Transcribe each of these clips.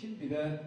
Şimdi de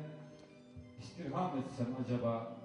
istirham etsem acaba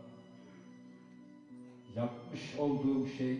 yapmış olduğum şey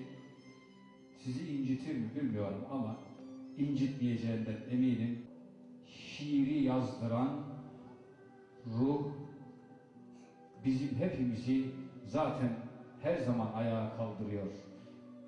sizi incitir mi bilmiyorum ama incitmeyeceğinden eminim. Şiiri yazdıran ruh bizim hepimizi zaten her zaman ayağa kaldırıyor.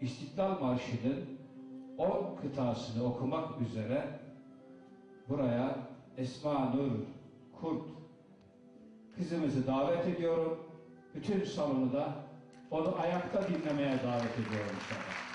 İstiklal Marşı'nın o kıtasını okumak üzere buraya Esma Nur Kurt. Kızımızı davet ediyorum. Bütün salonu da onu ayakta dinlemeye davet ediyorum sana.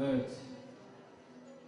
Evet.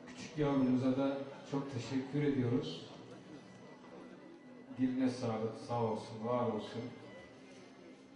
Küçük yavrumuza da çok teşekkür ediyoruz. Diline sağlık, sağ olsun, var olsun.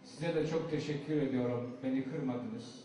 Size de çok teşekkür ediyorum. Beni kırmadınız.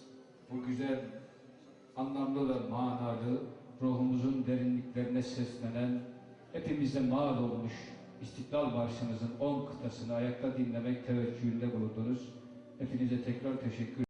Bu güzel, anlamlı ve manalı, ruhumuzun derinliklerine seslenen, hepimize mal olmuş İstiklal Marşı'nızın 10 kıtasını ayakta dinlemek teveccühünde bulundunuz. Hepinize tekrar teşekkür